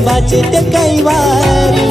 गरीबाचे ते कैवारी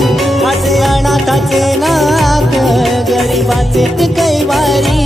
असे अनाथाचे नाक गरीबाचे ते कैवारी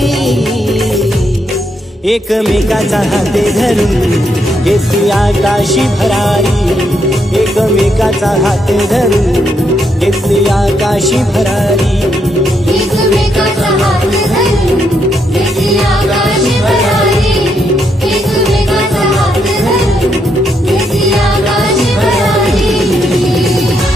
एकमेकाचा हाते धरून घेतली आकाशी भरारी. एकमेकाचा हाते धरून घेतली आकाशी भरारी.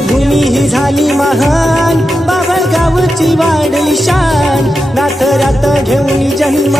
भूमी ही झाली महान. बाबळगावची वाढली शान. नाथरात घेऊन जन्म.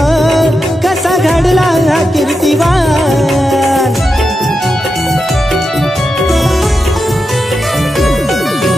कसा घडला हा कीर्तिवान.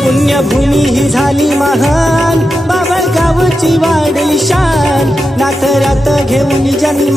पुण्यभूमी ही झाली महान. बाबळगावची वाढली शान. नाथरात घेऊन जन्म.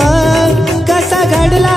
कसा घडला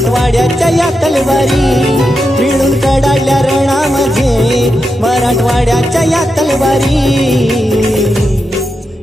मराठवाड्याच्या या तलवारी मिळून कडाडल्या रणामध्ये मराठवाड्याच्या या तलवारी.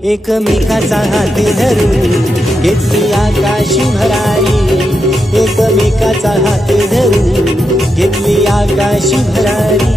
एकमेकाचा हाती धरून घेतली आकाशी भरारी. एकमेकाचा हाती धरून घेतली आकाशी भरारी.